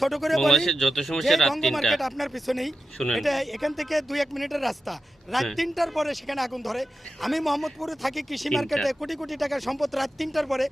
ছোট করে বলি যত সমস্যা রাত মার্কেট আপনার পিছনেই এটা এখান থেকে দুই এক মিনিটের রাস্তা। রাত। তিনটার পরে সেখানে আগুন ধরে। আমি মোহাম্মদপুরে থাকি কৃষি মার্কেটে কোটি কোটি টাকার সম্পদ রাত তিনটার পরে।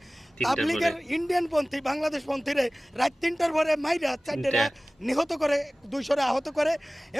পাবলিকের ইন্ডিয়ান পন্থী বাংলাদেশ পন্থীরে রাত তিনটার পরে মাইরা চারটেরা নিহত করে দুইশোরে আহত করে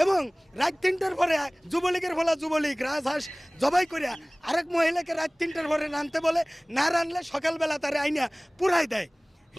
এবং রাত তিনটার পরে যুবলীগের বলা যুবলীগ রাজহাঁস জবাই করিয়া আরেক মহিলাকে রাত তিনটার পরে নামতে বলে না রানলে সকালবেলা তারে আইনা পুরাই দেয়।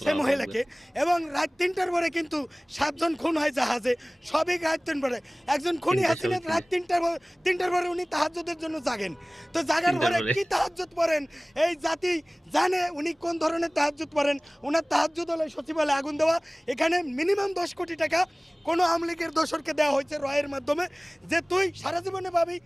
সে মহিলাকে এবং রাত তিনটার পরে কিন্তু সাতজন খুন হয় জাহাজে। সবই রাত তিন পরে। একজন খুনি হাসিনা রাত তিনটার পর- তিনটার পরে উনি তাহাজ্জুদের জন্য জাগেন। তো জাগার পরে। কি তাহাজ্জুদ পড়েন? এই জাতি জানে উনি কোন ধরনের তাহাজ্জুদ পড়েন। ওনার তাহাজ্জুদ হলে সচিবালয়ে আগুন দেওয়া। এখানে মিনিমাম দশ কোটি টাকা কোনো আওয়ামী লীগের দোসরকে দেওয়া হয়েছে রয়ের মাধ্যমে। যে তুই সারা জীবনে পাবি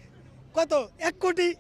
কত? এক কোটি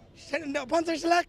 পঞ্চাশ লাখ।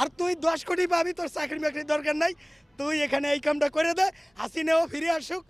আর তুই দশ কোটি পাবি, তোর চাকরি বাকরির দরকার নাই। তুই এখানে এই কামটা করে দে, হাসিনাও ফিরে আসুক।